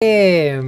Eh,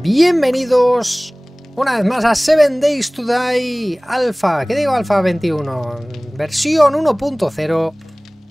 bienvenidos una vez más a 7 Days to Die Alpha, ¿qué digo Alpha 21? Versión 1.0,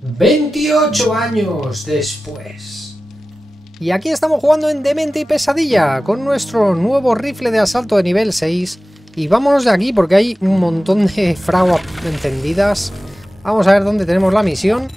28 años después. Y aquí estamos jugando en Demente y Pesadilla con nuestro nuevo rifle de asalto de nivel 6. Y vámonos de aquí porque hay un montón de fraguas encendidas. Vamos a ver dónde tenemos la misión.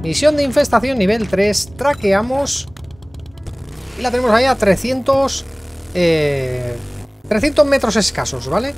Misión de infestación nivel 3. Traqueamos y la tenemos ahí a 300... 300 eh, metros escasos, ¿vale?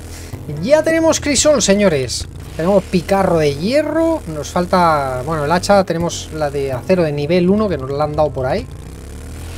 Ya tenemos crisol, señores. Tenemos picarro de hierro. Nos falta... Bueno, el hacha tenemos la de acero de nivel 1, que nos la han dado por ahí.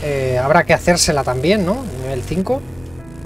Eh, habrá que hacérsela también, ¿no? Nivel 5.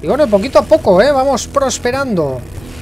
Y bueno, poquito a poco, ¿eh? Vamos prosperando.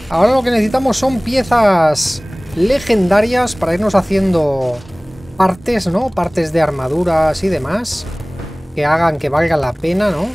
Ahora lo que necesitamos son piezas legendarias para irnos haciendo partes, ¿no? Partes de armaduras y demás que hagan que valga la pena, ¿no?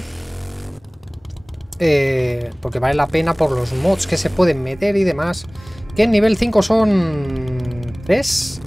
Eh, porque vale la pena por los mods que se pueden meter y demás. Que en nivel 5 son 3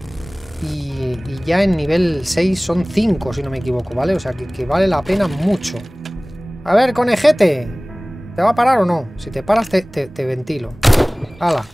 y, ya en nivel 6 son 5, si no me equivoco, ¿vale? O sea, que, vale la pena mucho. A ver, conejete. ¿Te va a parar o no? Si te paras, te, te ventilo. Hala.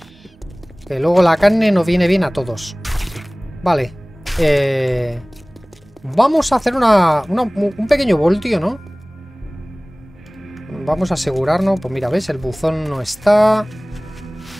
Que luego la carne nos viene bien a todos. Vale. Eh... Vamos a hacer una, un pequeño voltio, ¿no? Vamos a asegurarnos. Pues mira, ¿ves? El buzón no está.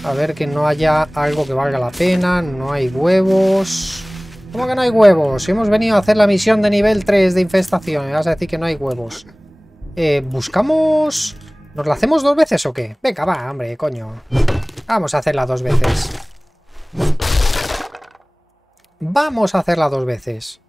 A ver que no haya algo que valga la pena. No hay huevos. ¿Cómo que no hay huevos? Hemos venido a hacer la misión de nivel 3 de infestación. Me vas a decir que no hay huevos. Eh, buscamos... ¿Nos la hacemos dos veces o qué? Venga, va, hombre, coño. Vamos a hacerla dos veces. Vamos a hacerla dos veces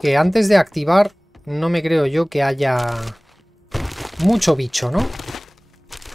que antes de activar no me creo yo que haya mucho bicho, ¿no?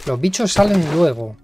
Los bichos salen luego.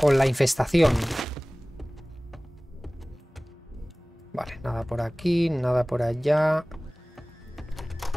Con la infestación. Vale, nada por aquí, nada por allá.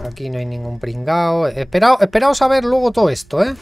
Aquí no hay ningún pringao. Esperaos, esperaos a ver luego todo esto, ¿eh?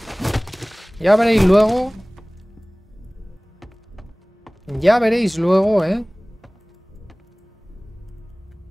Ya veréis luego. Ya veréis luego, ¿eh?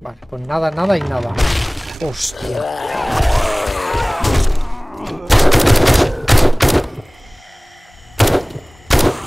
Vale, pues nada, nada y nada. Hostia.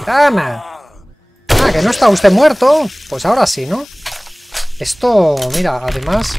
¡Tama! Ah, que no está usted muerto. Pues ahora sí, ¿no? Esto, mira, además...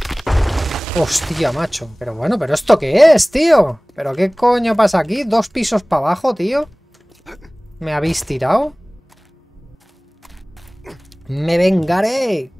Hostia, macho. Pero bueno, ¿pero esto qué es, tío? ¿Pero qué coño pasa aquí? ¿Dos pisos para abajo, tío? ¿Me habéis tirado? ¡Me vengaré!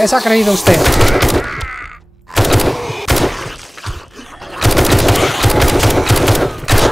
¿Qué se ha creído usted?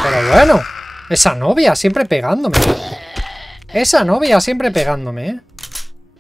Pero bueno, esa novia siempre pegándome. Esa novia siempre pegándome, ¿eh?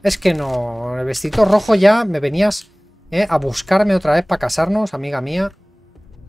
Es que no, el vestido rojo ya me venías ¿eh? a buscarme otra vez para casarnos, amiga mía.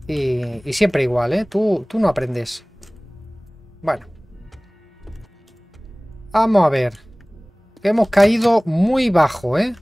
Y, siempre igual, ¿eh? Tú, tú no aprendes. Bueno. Vamos a ver. Hemos caído muy bajo, ¿eh?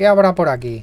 ¿Qué habrá por aquí?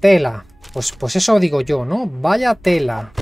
Tela. Pues, pues eso digo yo, ¿no? Vaya tela.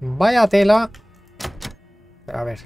Vaya tela. A ver.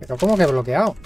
Pero ¿cómo que bloqueado?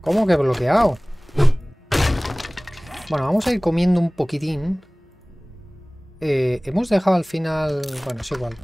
¿Cómo que bloqueado? Bueno, vamos a ir comiendo un poquitín. Eh, hemos dejado al final... Bueno, es igual.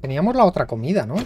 Teníamos la otra comida, ¿no?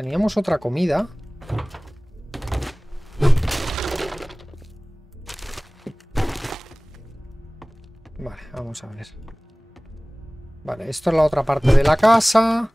Teníamos otra comida. Vale, vamos a ver. Vale, esto es la otra parte de la casa.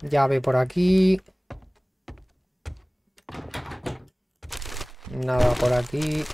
Llave por aquí. Nada por aquí.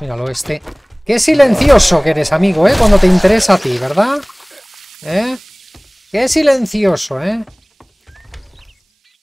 Míralo este. Qué silencioso que eres, amigo, ¿eh? Cuando te interesa a ti, ¿verdad? ¿Eh? Qué silencioso, ¿eh?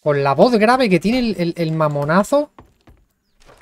Con la voz grave que tiene el, mamonazo.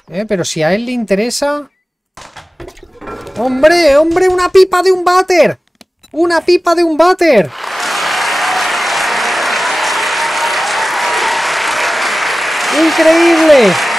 ¿Eh? Pero si a él le interesa... ¡Hombre! ¡Hombre! ¡Una pipa de un váter! ¡Una pipa de un váter! ¡Increíble!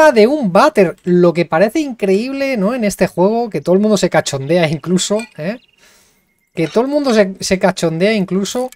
De un váter. Lo que parece increíble, ¿no? En este juego, que todo el mundo se cachondea incluso, ¿eh? Que todo el mundo se, cachondea incluso,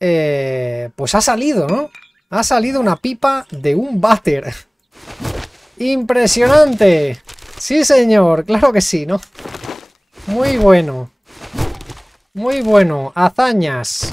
eh, pues ha salido, ¿no? Ha salido una pipa de un váter. ¡Impresionante! Sí, señor, claro que sí, ¿no? Muy bueno. Muy bueno. Hazañas.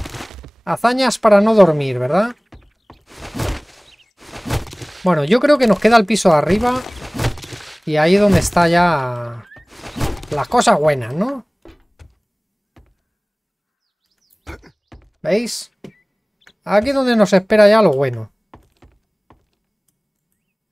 Hazañas para no dormir, ¿verdad? Bueno, yo creo que nos queda el piso de arriba. Y ahí donde está ya... Las cosas buenas, ¿no? ¿Veis? Aquí es donde nos espera ya lo bueno.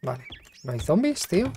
Vale. ¿No hay zombies, tío?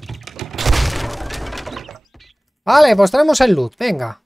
Vale, pues tenemos el loot. Venga.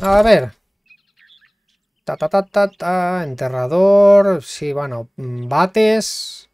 A ver. Ta, ta, ta, ta, ta. Enterrador. Sí, bueno. Bates.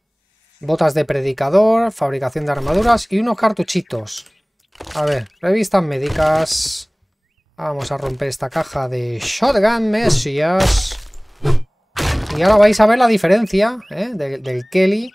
Botas de predicador. Fabricación de armaduras. Y unos cartuchitos. A ver. Revistas médicas. Vamos a romper esta caja de Shotgun Messias. Y ahora vais a ver la diferencia ¿eh? del Kelly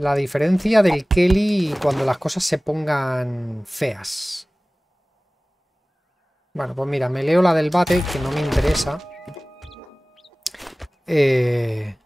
La diferencia del Kelly cuando las cosas se pongan feas. Bueno, pues mira, me leo la del bate, que no me interesa. Eh,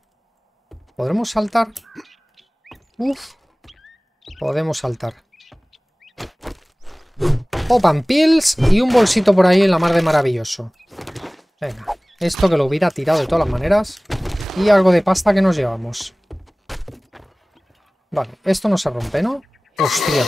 ¿Podremos saltar? Uf. Podemos saltar. Open Pills y un bolsito por ahí en la mar de maravilloso. Venga, esto que lo hubiera tirado de todas las maneras. Y algo de pasta que nos llevamos. Vale, esto no se rompe, ¿no? ¡Hostia!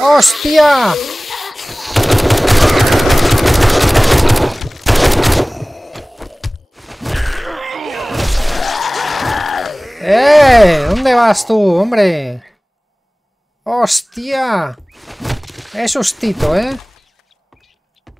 ¡Hostia! ¡Eh! ¿Dónde vas tú, hombre? ¡Hostia! Es sustito, ¿eh?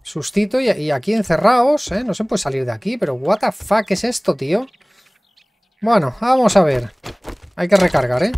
Sustito y, y, aquí encerrados, ¿eh? No se puede salir de aquí, pero what the fuck es esto, tío? Bueno, vamos a ver. Hay que recargar, ¿eh?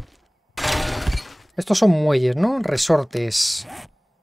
Estos son muelles, ¿no? Resortes.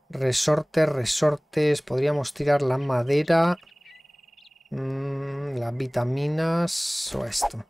Resortes, resortes. Podríamos tirar la madera. Mm, las vitaminas. O esto.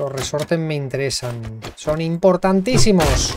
Los resortes me interesan. Son importantísimos.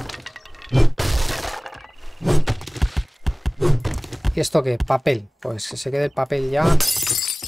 ¿Y esto qué? Papel. Pues que se quede el papel ya.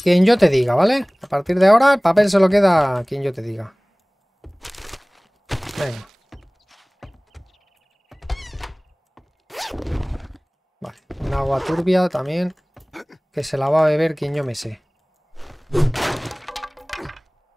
Quien yo te diga, ¿vale? A partir de ahora el papel se lo queda quien yo te diga. Venga. Vale, un agua turbia también. Que se la va a beber quien yo me sé.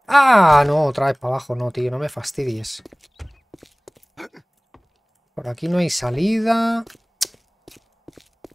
¡Ah! No, otra vez para abajo. No, tío, no me fastidies. Por aquí no hay salida.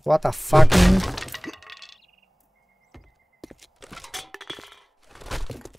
What the fucking...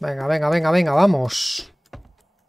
Venga, venga, venga, venga, vamos.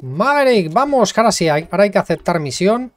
Maverick, vamos, ahora sí, ahora hay que aceptar misión.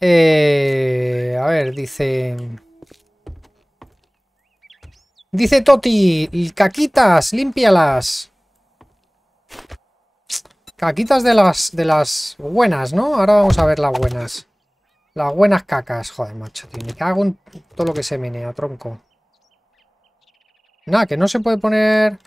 Eh, a ver, dice... Dice Toti, caquitas, límpialas. Caquitas de las, de las buenas, ¿no? Ahora vamos a ver las buenas. Las buenas cacas. Joder, macho, tío. Me cago todo lo que se menea, tronco. Nada, que no se puede poner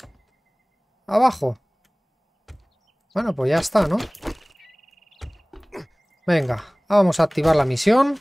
abajo. Bueno, pues ya está, ¿no? Venga, vamos a activar la misión.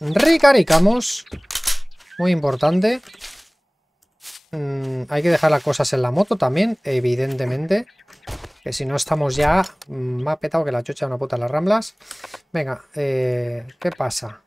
Ricaricamos. Muy importante. Mm, hay que dejar las cosas en la moto también, evidentemente. Que si no estamos ya... Mm, me ha petado que la chocha una puta las ramblas. Venga, eh, ¿qué pasa?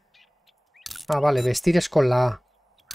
Ah, vale, vestir es con la A.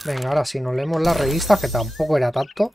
Venga, ahora si nos leemos la revista, que tampoco era tanto.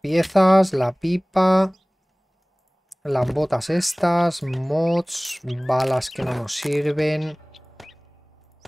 Piezas, la pipa... Las botas estas, mods, balas que no nos sirven.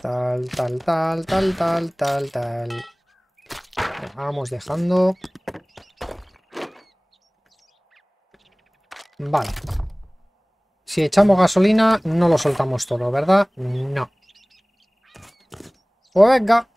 Tal, tal, tal, tal, tal, tal, tal. Vamos dejando. Vale. Si echamos gasolina, no lo soltamos todo, ¿verdad? No. Pues venga.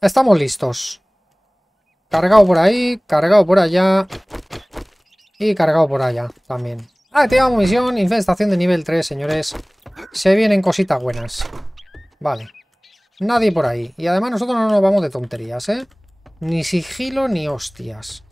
Estamos listos. Cargado por ahí, cargado por allá. Y cargado por allá también. Activamos misión, infestación de nivel 3, señores. Se vienen cositas buenas. Vale. Nadie por ahí. Y además nosotros no nos vamos de tonterías, ¿eh? Ni sigilo ni hostias.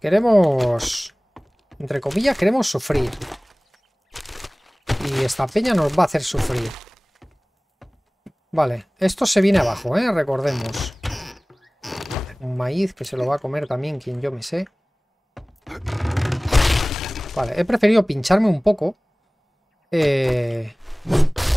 Queremos... Entre comillas, queremos sufrir. Y esta peña nos va a hacer sufrir. Vale, esto se viene abajo, ¿eh? Recordemos. Un maíz que se lo va a comer también quien yo me sé. Vale, he preferido pincharme un poco. Eh,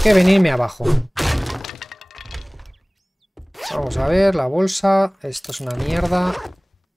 que venirme abajo. Vamos a ver, la bolsa. Esto es una mierda.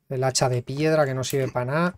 El hacha de piedra que no sirve para nada.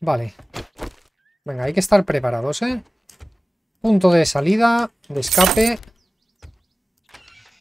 Vale. Venga, hay que estar preparados, ¿eh? Punto de salida, de escape.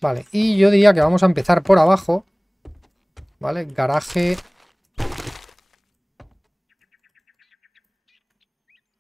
Vale, y yo diría que vamos a empezar por abajo. Vale, garaje.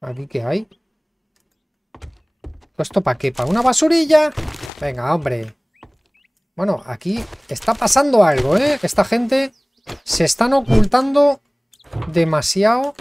¿Aquí qué hay? ¿Esto para qué? ¿Para una basurilla? Venga, hombre. Bueno, aquí está pasando algo, ¿eh? Esta gente se están ocultando demasiado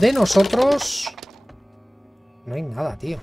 de nosotros. No hay nada, tío.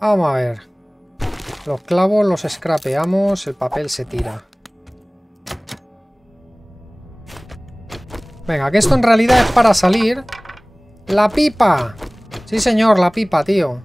Vamos a ver. Los clavos los scrapeamos, el papel se tira. Venga, que esto en realidad es para salir ¡La pipa! Sí, señor, la pipa, tío.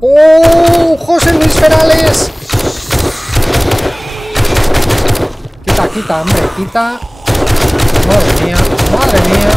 ¡Oh! ¡José Luis! Quita, hombre, quita. Madre mía, madre mía.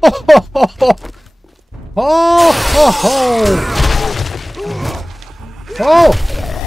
¡Oh, oh, oh, oh! ¡Oh, oh, oh! ¡Oh!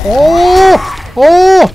¡Oh! ¡Oh!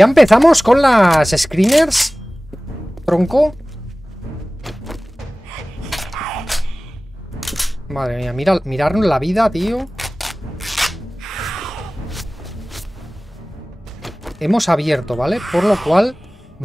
Ya empezamos con las screeners. Tronco. Madre mía, mira, mirarnos la vida, tío. Hemos abierto, ¿vale? Por lo cual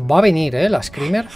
va a venir, ¿eh? La screamer.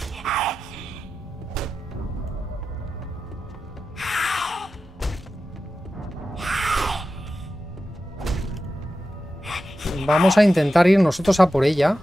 Vamos a intentar ir nosotros a por ella.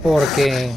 Porque...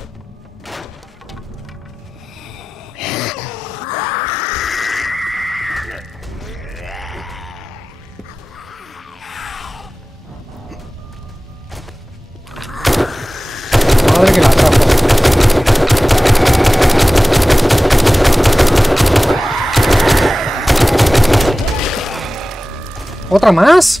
¿Otra más?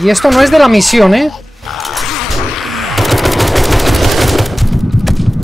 Y esto no es de la misión, ¿eh?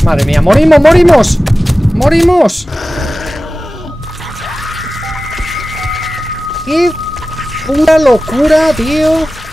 Madre mía, morimos, morimos Morimos ¡Qué pura locura, tío!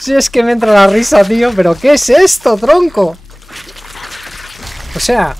Si es que me entra la risa, tío. ¿Pero qué es esto, tronco? O sea...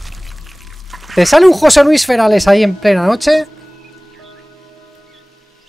¿Te sale un José Luis Ferales ahí en plena noche?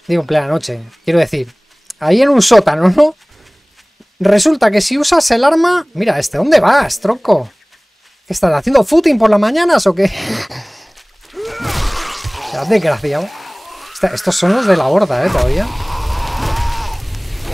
Digo, en plena noche. Quiero decir, ahí en un sótano, ¿no? Resulta que si usas el arma... Mira, este, ¿dónde vas, tronco? ¿Qué estás haciendo footing por las mañanas o qué? Ya, desgraciado. Estos son los de la horda, ¿eh? Todavía.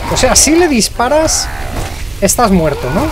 O sea, si le disparas, estás muerto, ¿no?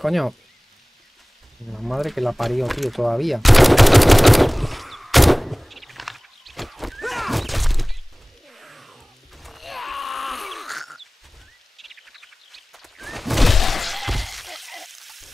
Coño. La madre que la parió, tío, todavía.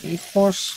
Hijos.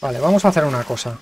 Vale, vamos a hacer una cosa.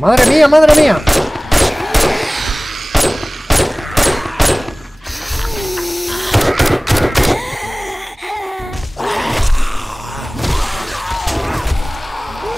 Madre mía, madre mía.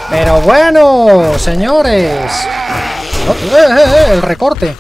Pero bueno, señores. Oh, eh, eh, eh, el recorte.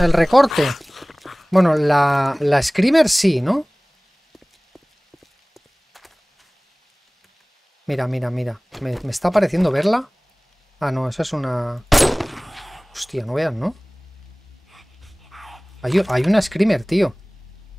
El recorte. Bueno, la, la Screamer sí, ¿no? Mira, mira, mira. Me, me está pareciendo verla. Ah, no, eso es una... Hostia, no vean, ¿no? Hay, hay una Screamer, tío.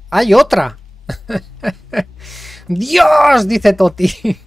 ¡Hay otra! ¡Dios! Dice Toti.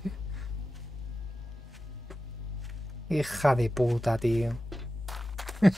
Hija de puta, tío.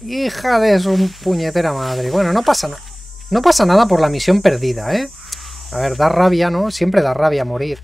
Hija de su puñetera madre. Bueno, no pasa nada. No pasa nada por la misión perdida, ¿eh? A ver, da rabia, ¿no? Siempre da rabia morir.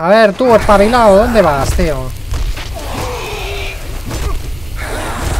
A ver, tú, espabilado, ¿dónde vas, tío?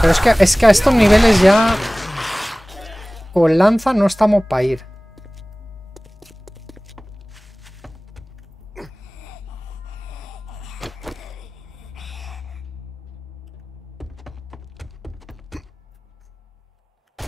Pero es que, es que a estos niveles ya... Con lanza no estamos para ir.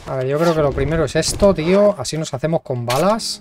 A ver, yo creo que lo primero es esto, tío. Así nos hacemos con balas.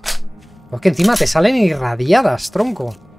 Pues que encima te salen irradiadas, tronco.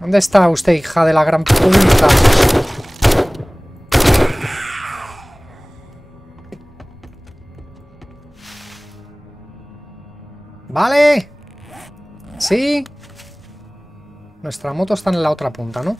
¿Dónde está usted, hija de la gran puta? Vale. Sí. Nuestra moto está en la otra punta, ¿no?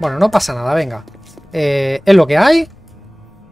Bueno, no pasa nada, venga. Eh, es lo que hay.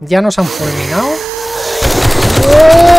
Ya nos han fulminado. ¡Oh!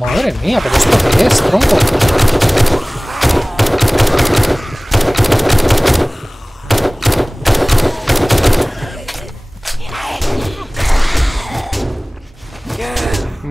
Madre mía, pero esto qué es, tronco.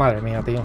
Madre mía, tío.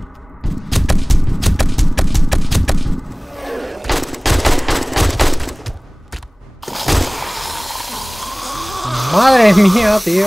Madre mía, tío.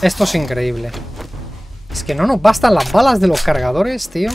Esto es increíble. Es que no nos bastan las balas de los cargadores, tío.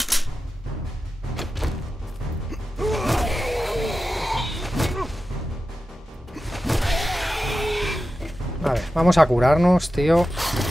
Vale, vamos a curarnos, tío.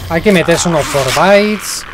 Hay que meterse unos 4 bytes.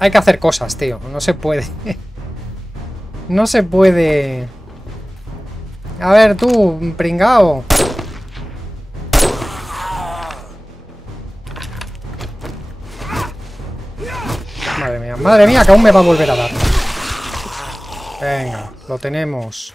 Hay que hacer cosas, tío. No se puede. no se puede... A ver, tú, pringao. Madre mía, madre mía, que aún me va a volver a dar. Venga, lo tenemos.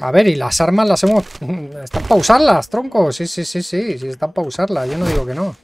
A ver, y las armas las hemos... Están para usarlas, tronco. Sí, sí, sí, sí, sí, están para usarlas. Yo no digo que no.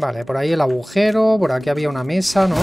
Vale, por ahí el agujero. Por aquí había una mesa, ¿no?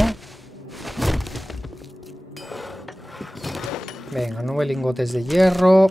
Venga, nueve lingotes de hierro.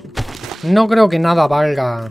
No creo que nada valga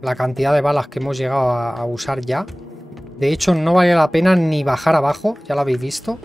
la cantidad de balas que hemos llegado a usar ya. De hecho, no vale la pena ni bajar abajo. Ya lo habéis visto.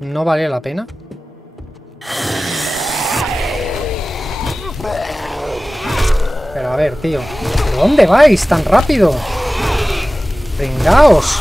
No vale la pena. Pero a ver, tío. dónde vais tan rápido? Vengaos.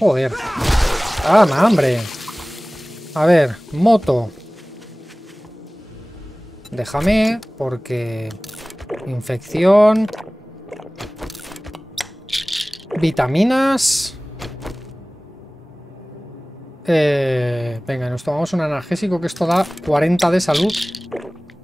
Joder. Ah, hambre. A ver, moto. Déjame, porque Infección. Vitaminas. Eh, venga, nos tomamos un analgésico que esto da 40 de salud.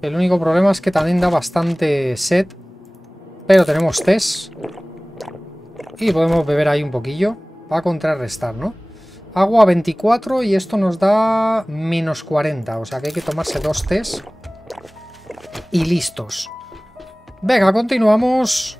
El único problema es que también da bastante sed. Pero tenemos test. Y podemos beber ahí un poquillo. Para contrarrestar, ¿no? Agua 24 y esto nos da menos 40. O sea que hay que tomarse dos test. Y listos. Venga, continuamos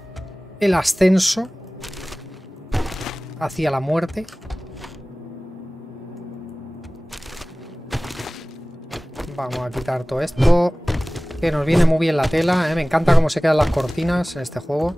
el ascenso hacia la muerte. Vamos a quitar todo esto. Que nos viene muy bien la tela. ¿eh? Me encanta cómo se quedan las cortinas en este juego.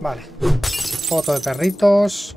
Vale. Foto de perritos.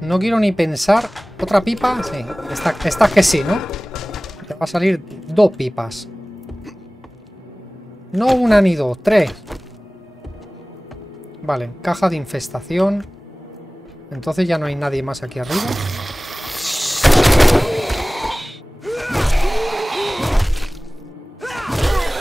No quiero ni pensar. ¿Otra pipa? Sí. Esta, esta que sí, ¿no? va a salir dos pipas. No una ni dos, tres. Vale, caja de infestación. Entonces ya no hay nadie más aquí arriba.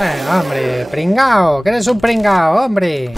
Eh, hombre, pringao, que eres un pringao, hombre.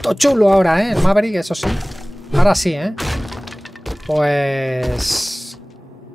Todo chulo ahora, ¿eh? El Maverick, eso sí. Ahora sí, ¿eh? Pues...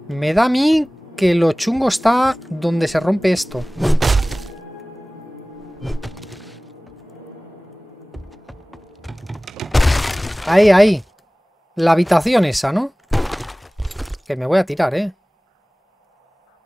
Me da a mí que lo chungo está donde se rompe esto. Ahí, ahí. La habitación esa, ¿no? Que me voy a tirar, ¿eh?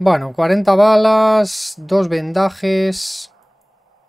Bueno, 40 balas, dos vendajes.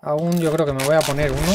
Aún yo creo que me voy a poner uno.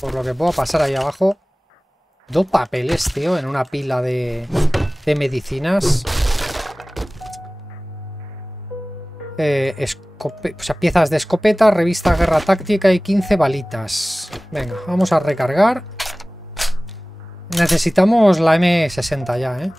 Por lo que puedo pasar ahí abajo. Dos papeles, tío, en una pila de, de medicinas. Eh, o sea, piezas de escopeta, revista guerra táctica y 15 balitas. Venga, vamos a recargar. Necesitamos la M60 ya, ¿eh?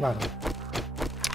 Vale.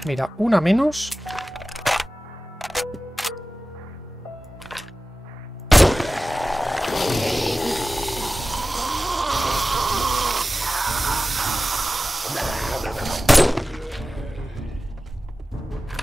Mira, una menos.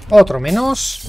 Otro menos.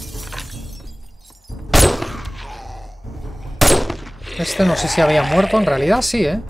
Este no sé si había muerto, en realidad sí, ¿eh?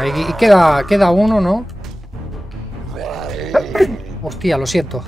Venga, y, queda, queda uno, ¿no? Hostia, lo siento.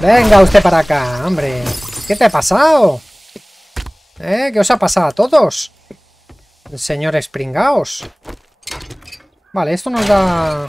Venga usted para acá, hombre. ¿Qué te ha pasado? ¿Eh? ¿Qué os ha pasado a todos? Señores pringaos. Vale, esto nos da...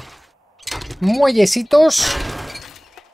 Muellecitos.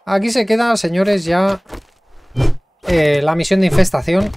Aquí se queda, señores, ya... Eh, la misión de infestación.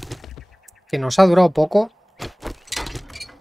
Que nos ha durado poco.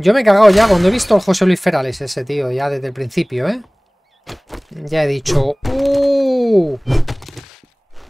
Yo me he cagado ya cuando he visto al José Luis Ferales, ese tío, ya desde el principio, ¿eh? Ya he dicho... ¡Uh!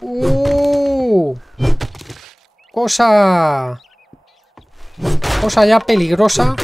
¡Uh! Cosa... Cosa ya peligrosa.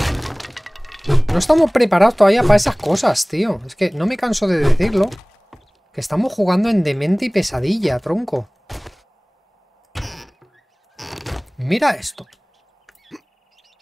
No estamos preparados todavía para esas cosas, tío. Es que no me canso de decirlo. Que estamos jugando en demente y pesadilla, tronco. Mira esto.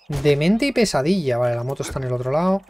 Demente y pesadilla. Vale, la moto está en el otro lado.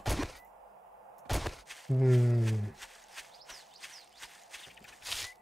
Mm.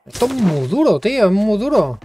Esto es muy duro, tío. Es muy duro.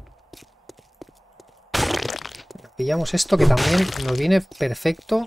Pillamos esto que también nos viene perfecto.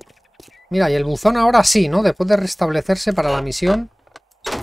Mira, y el buzón ahora sí, ¿no? Después de restablecerse para la misión.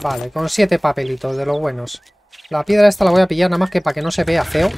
Vale, con siete papelitos de los buenos. La piedra esta la voy a pillar nada más que para que no se vea feo.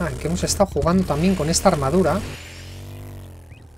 Ah, que hemos estado jugando también con esta armadura.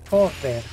Joder.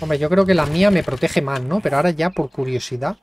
Hombre, yo creo que la mía me protege más, ¿no? Pero ahora ya por curiosidad.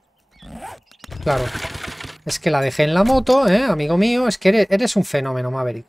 Claro. Es que la dejé en la moto, ¿eh? Amigo mío. Es que eres, un fenómeno, Maverick.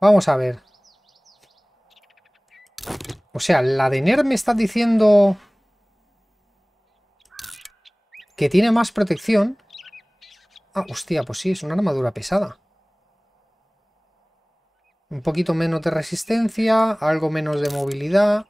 Vamos a ver. O sea, la de NER me está diciendo... Que tiene más protección. Ah, hostia, pues sí, es una armadura pesada. Un poquito menos de resistencia, algo menos de movilidad.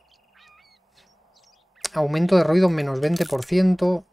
Aumento de ruido menos 20%.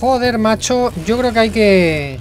Joder, macho. Yo creo que hay que...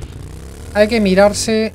Hay que mirarse...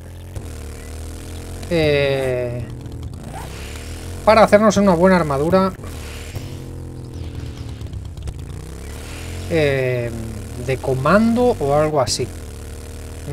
Eh, para hacernos una buena armadura. Eh, de comando o algo así.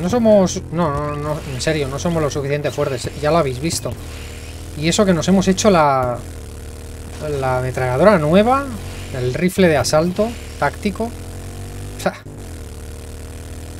No somos... No, no, no, en serio, no somos lo suficiente fuertes. Ya lo habéis visto. Y eso que nos hemos hecho la... La ametralladora nueva. El rifle de asalto táctico.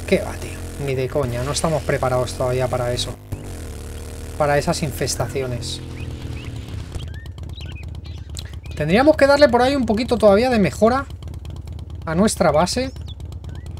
¿Qué va, tío? Ni de coña. No estamos preparados todavía para eso. Para esas infestaciones. Tendríamos que darle por ahí un poquito todavía de mejora a nuestra base.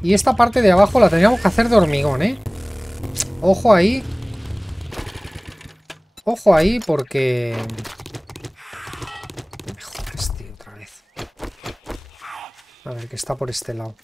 Y esta parte de abajo la tendríamos que hacer de hormigón, ¿eh? Ojo ahí. Ojo ahí porque... Me jodas, tío, otra vez. A ver, que está por este lado.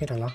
Mírala.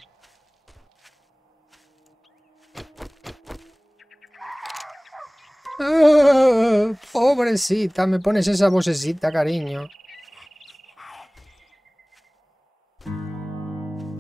¡Ah! Pobrecita, me pones esa vocecita, cariño.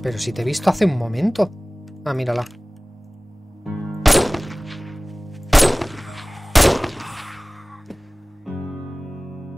Pero si te he visto hace un momento. Ah, mírala.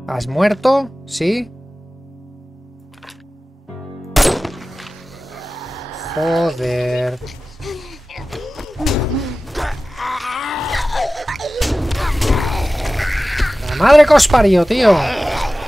¿Has muerto? ¿Sí? Joder. La madre que os parió, tío.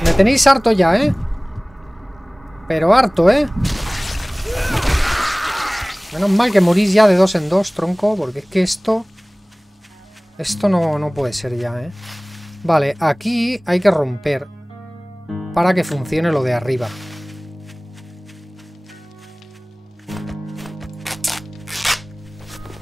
Me tenéis harto ya, ¿eh? Pero harto, ¿eh? Menos mal que morís ya de dos en dos, tronco, porque es que esto... Esto no, no puede ser ya, ¿eh? Vale, aquí hay que romper para que funcione lo de arriba.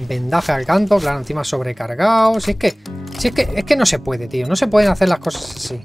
Vendaje al canto, claro, encima sobrecargado. Si es que, si es que, es que no se puede, tío. No se pueden hacer las cosas así.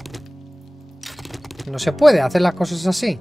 No se puede hacer las cosas así.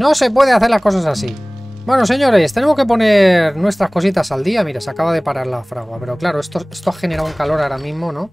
No se puede hacer las cosas así. Bueno, señores, tenemos que poner nuestras cositas al día. Mira, se acaba de parar la fragua. Pero claro, esto, ha generado un calor ahora mismo, ¿no?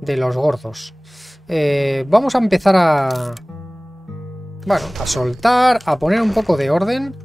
De los gordos. Eh, vamos a empezar a... Bueno, a soltar, a poner un poco de orden.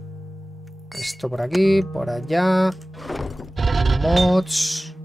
Esto por aquí, por allá. Mods.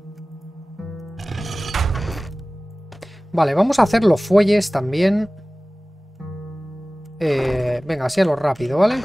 Vale, vamos a hacer los fuelles también. Eh, venga, así a lo rápido, ¿vale?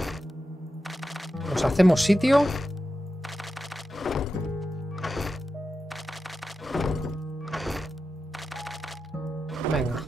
Nos hacemos sitio. Venga.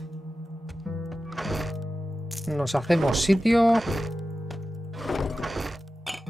Nos hacemos sitio.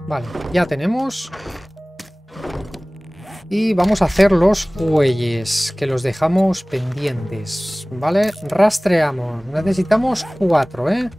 Vale, ya tenemos. Y vamos a hacer los fuelles, que los dejamos pendientes, ¿vale? Rastreamos. Necesitamos cuatro, ¿eh?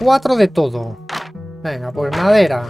Cuatro de todo. Venga, pues madera.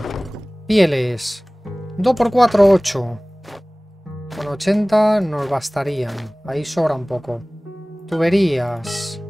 Pieles. 2 por 4, 8. Con 80 nos bastarían. Ahí sobra un poco. Tuberías.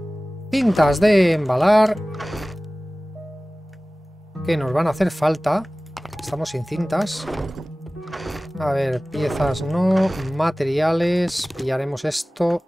Cintas de embalar. Que nos van a hacer falta. Estamos sin cintas. A ver, piezas no. Materiales. Pillaremos esto.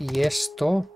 Y esto.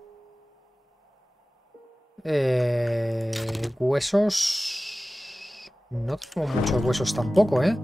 Eh, huesos. No tengo muchos huesos tampoco, ¿eh?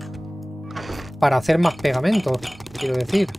Para hacer más pegamento, quiero decir.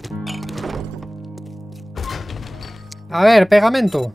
A ver, pegamento.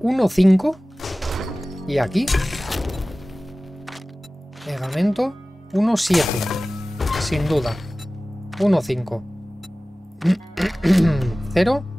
1.5. Y aquí. Pegamento. 1.7. Sin duda. 1.5. 0.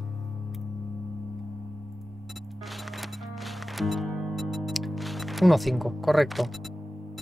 1.5, correcto.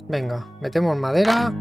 Venga, metemos madera.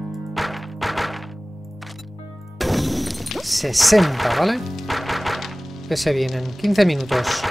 60, ¿vale? Que se vienen. 15 minutos.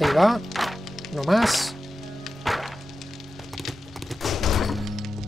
Ahí va. No más.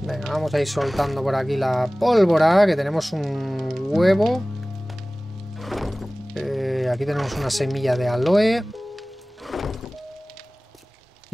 Venga, vamos a ir soltando por aquí la pólvora, que tenemos un huevo. Eh, aquí tenemos una semilla de aloe.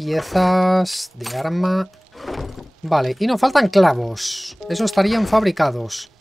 Piezas de arma. Vale, y nos faltan clavos. Esos estarían fabricados.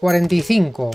45.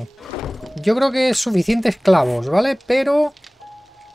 Yo creo que es suficientes clavos, ¿vale? Pero...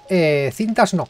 Eh, cintas no.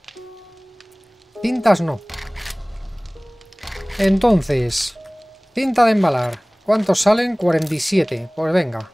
Cintas no. Entonces... Cinta de embalar. ¿Cuántos salen? 47. Pues venga.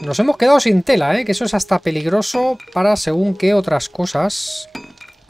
Nos hemos quedado sin tela, ¿eh? Que eso es hasta peligroso para según qué otras cosas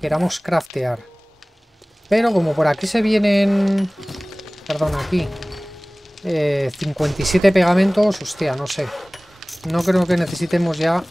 queramos craftear. Pero como por aquí se vienen... Perdón, aquí. 57 eh, pegamentos, hostia, no sé. No creo que necesitemos ya...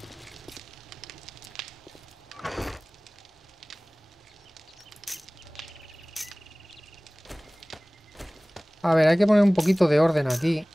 A ver, hay que poner un poquito de orden aquí.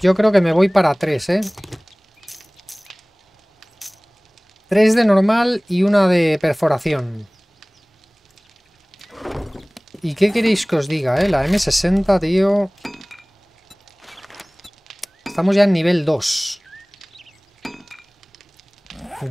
Yo creo que me voy para tres, ¿eh? Tres de normal y una de perforación. ¿Y qué queréis que os diga, eh? La M60, tío... Estamos ya en nivel 2.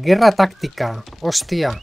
Guerra táctica. Hostia.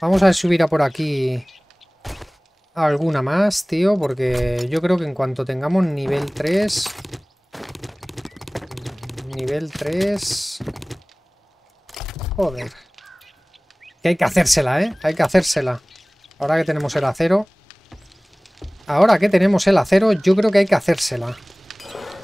Vamos a ver si hubiera por aquí alguna más, tío, porque yo creo que en cuanto tengamos nivel 3... Nivel 3... Joder. Que hay que hacérsela, ¿eh? Hay que hacérsela. Ahora que tenemos el acero... Ahora que tenemos el acero, yo creo que hay que hacérsela.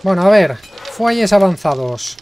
Bueno, a ver. Fuelles avanzados.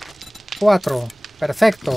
4. Perfecto.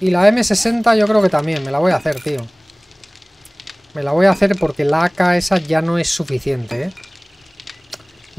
Y la M60 yo creo que también. Me la voy a hacer, tío. Me la voy a hacer porque la AK esa ya no es suficiente, ¿eh?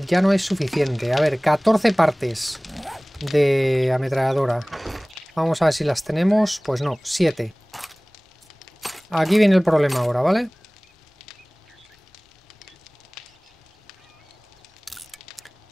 Ya no es suficiente. A ver, 14 partes de ametralladora. Vamos a ver si las tenemos. Pues no, 7. Aquí viene el problema ahora, ¿vale?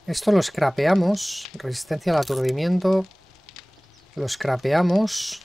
Esto lo scrapeamos. Resistencia al aturdimiento. Lo scrapeamos.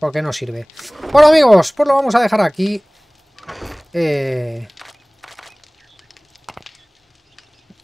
¿Por qué no sirve? Bueno amigos, pues lo vamos a dejar aquí. Eh,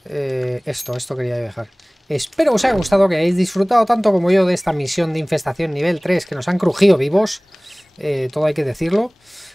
eh, esto, esto quería dejar. Espero os haya gustado, que hayáis disfrutado tanto como yo de esta misión de infestación nivel 3, que nos han crujido vivos. Eh, todo hay que decirlo.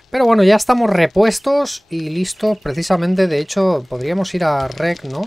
Pero bueno, ya estamos repuestos y listos. Precisamente, de hecho, podríamos ir a Rec, ¿no?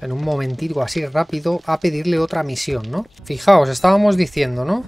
En un momentito así rápido a pedirle otra misión, ¿no? Fijaos, estábamos diciendo, ¿no?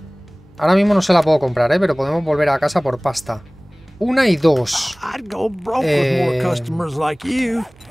Ahora mismo no se la puedo comprar, ¿eh? Pero podemos volver a casa por pasta. Una y dos. Eh,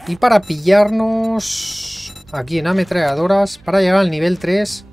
y para pillarnos aquí en ametralladoras, para llegar al nivel 3,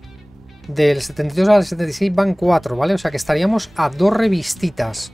del 72 al 76 van 4, ¿vale? O sea que estaríamos a dos revistitas.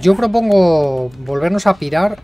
Yo propongo volvernos a pirar.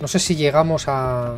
No sé si llegamos a...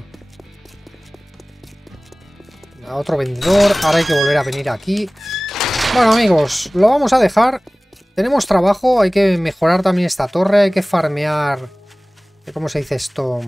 A otro vendedor. Ahora hay que volver a venir aquí. Bueno, amigos, lo vamos a dejar. Tenemos trabajo, hay que mejorar también esta torre, hay que farmear... ¿Cómo se dice esto?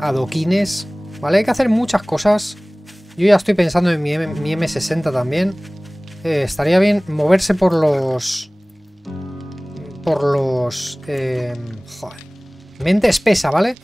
Adoquines. Vale, hay que hacer muchas cosas. Yo ya estoy pensando en mi, M 60 también. Eh, estaría bien moverse por los... Por los... Eh, joder. Mente espesa, ¿vale?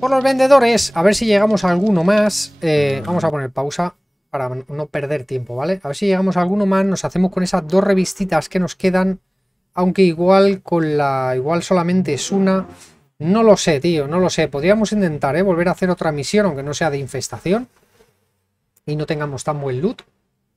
Por los vendedores. A ver si llegamos a alguno más. Eh, vamos a poner pausa para no perder tiempo, ¿vale? A ver si llegamos a alguno más, nos hacemos con esas dos revistitas que nos quedan, aunque igual con la... igual solamente es una... No lo sé, tío, no lo sé. Podríamos intentar, ¿eh? Volver a hacer otra misión, aunque no sea de infestación. Y no tengamos tan buen loot.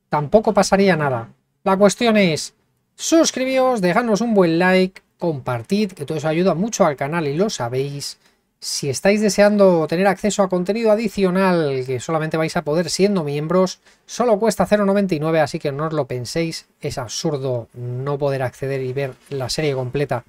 Tampoco pasaría nada. La cuestión es, suscribíos, dejadnos un buen like, compartid, que todo eso ayuda mucho al canal y lo sabéis. Si estáis deseando tener acceso a contenido adicional que solamente vais a poder siendo miembros, solo cuesta 0,99, así que no os lo penséis. Es absurdo no poder acceder y ver la serie completa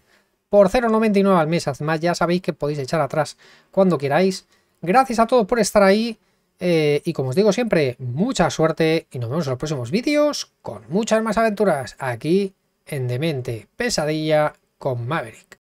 por 0,99 al mes. Además, ya sabéis que podéis echar atrás cuando queráis. Gracias a todos por estar ahí. Eh, y como os digo siempre, mucha suerte y nos vemos en los próximos vídeos con muchas más aventuras aquí en Demente Pesadilla con Maverick.